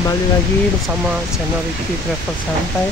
kembali lagi bersama channel Ricky Travel Santai.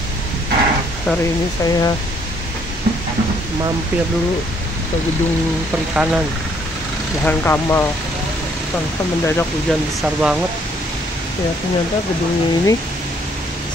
Hari ini saya mampir dulu ke gedung perikanan Jalan Kamal. Karena mendadak hujan besar banget. Ya ternyata gedungnya ini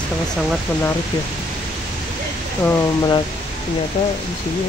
sangat-sangat menarik ya. Eh, menarik. Ternyata di sini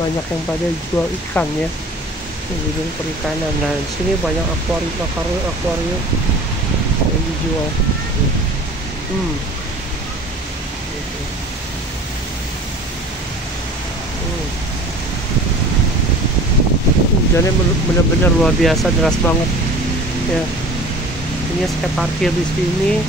banyak yang pada jual ikan ya di gedung perikanan. Nah sini banyak akuarium akuarium yang dijual hmm. Hujannya bener-bener luar biasa deras banget. Ya. Ini saya parkir di sini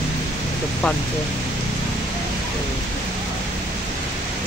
depan ya.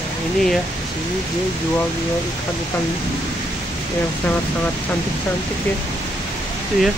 Nah, ini ya di sini dia jual jual ikan ikan yang sangat-sangat cantik-cantik ya. Itu ya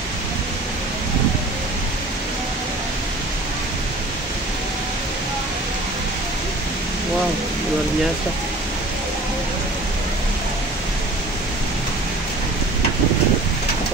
wow luar biasa.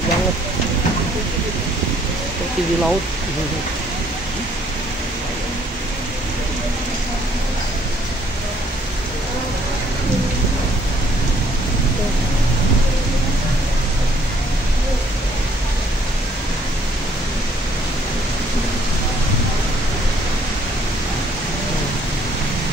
Banget. Seperti di laut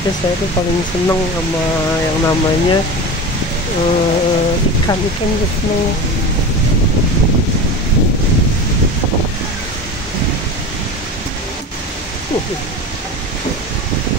ya saya tuh paling seneng sama yang namanya eh, ikan ikan seneng.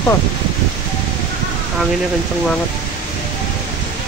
Wah, anginnya kenceng banget.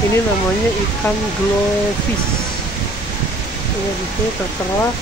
Ini namanya ikan glowfish. Ini itu tertera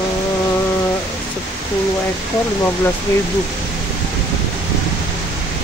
eh, 10 ekor 15.000 ribu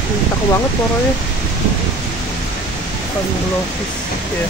ini cakep banget warnanya ikan glowfish ya.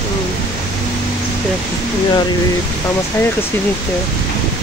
Hmm. ya ini hari pertama saya ke sini ya.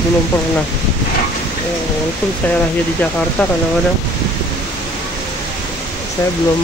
Belum pernah. Ya, walaupun saya lahir di Jakarta kadang-kadang. Saya belum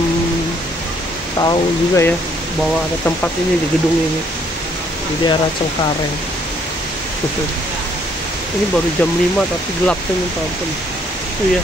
tahu juga ya bahwa ada tempat ini di gedung ini. Di daerah Cengkareng. Ini baru jam 5 tapi gelap tuh minta ampun. Itu ya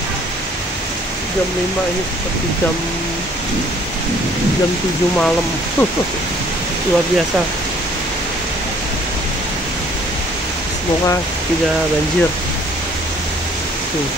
jam 5 ini seperti jam jam 7 malam. Luar biasa. Semoga tidak banjir. Tuh.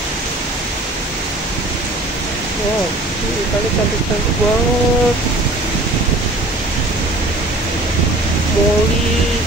Wow ini kali cantik-cantik banget. Molly,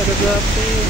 ada gratis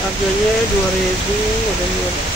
harganya 2000 ada 2000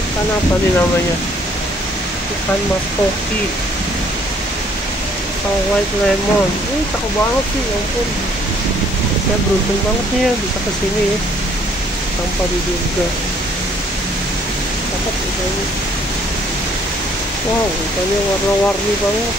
ikan apa nih namanya? Ikan mas koki. Atau white lemon. Ini cakep banget sih, ya ampun. Saya beruntung banget nih ya bisa ke sini ya. Tanpa diduga. Cakep ikannya. Wow, ikannya warna-warni banget.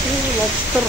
Sini lobster.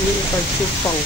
Ini cupang.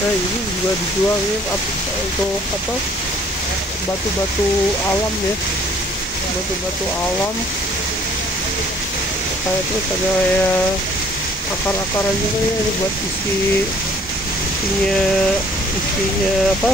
Nah, ini juga dijual ya ap- untuk apa? Batu-batu alam ya. Batu-batu alam kayak terus ada ya akar-akaran juga ya ini buat isi isinya isinya apa?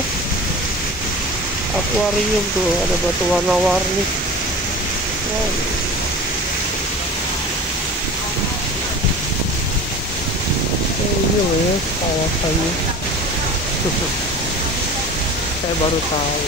Akuarium tuh ada batu warna-warni. Wow. Oh, iya loh ya kawasannya. Saya baru tahu.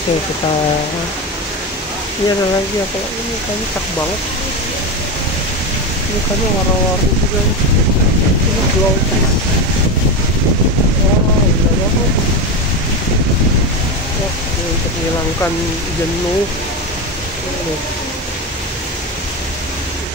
Oke kita ini ada lagi apa ini kayaknya cakep banget. Ini kayaknya warna-warni juga. Ini glowfish wow indah banget Wah, ini untuk menghilangkan jenuh. Ini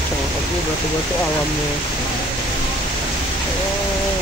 cakep batu-batu alamnya. Oh.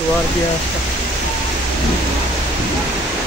Luar biasa.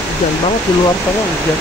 Hujan banget di luar sana hujan?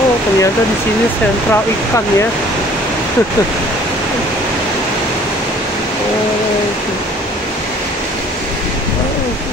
Oh ternyata di sini sentral ikan ya. oh,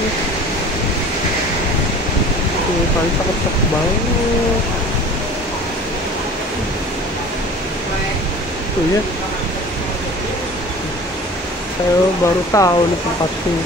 itu. Tuh, kali cakep banget. Tuh ya. Saya baru tahu nih tempat ini.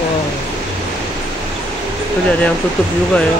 Wow. Itu ada yang tutup juga ya.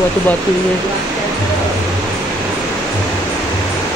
Batu-batunya.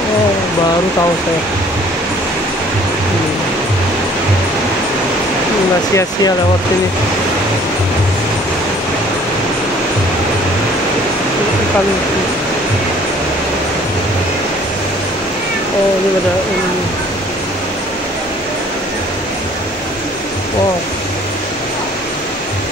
Oh, baru tahu saya. Hmm. Nggak sia-sia lewat sini. oh ini ada ini wow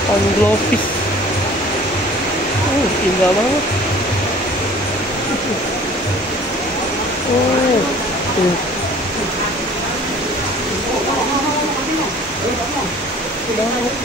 oh indah banget oh ini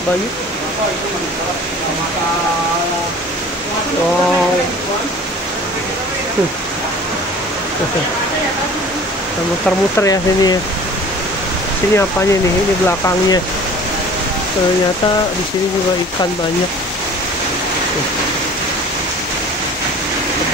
banyak Wow. Muter-muter ya sini ya. Sini apanya nih? Ini belakangnya. Ternyata di sini juga ikan banyak.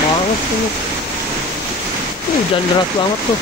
Banget ini. Hujan deras banget tuh.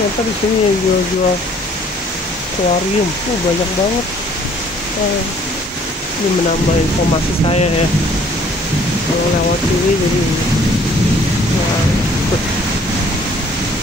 Ternyata di sini yang jual-jual akuarium. Tuh banyak banget. Eh, ini menambah informasi saya ya kalau lewat sini jadi wow,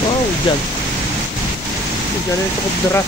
wow hujan hujannya cukup deras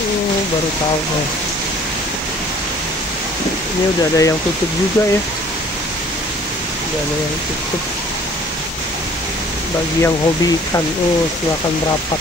oh, baru tahu ya. Ini udah ada yang tutup juga ya. Udah ada yang tutup. Bagi yang hobi ikan oh silakan merapat.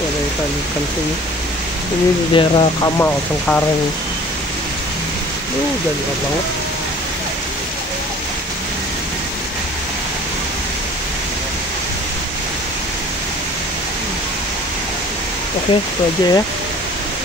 Ada ikan ikan sini. Ini di daerah Kamal Cengkareng. Uh udah dekat banget. Oke itu aja ya.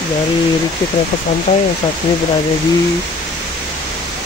Dari Ricky Travel Santai yang saat ini berada di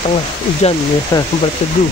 tengah hujan ya berteduh.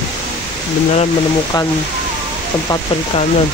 Beneran menemukan tempat perikanan.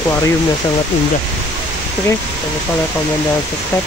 Akuarium yang sangat indah. Oke jangan lupa like komen dan subscribe.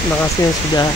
Terima kasih yang sudah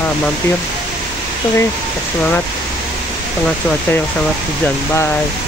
uh, mampir. Oke semangat tengah cuaca yang sangat hujan. Bye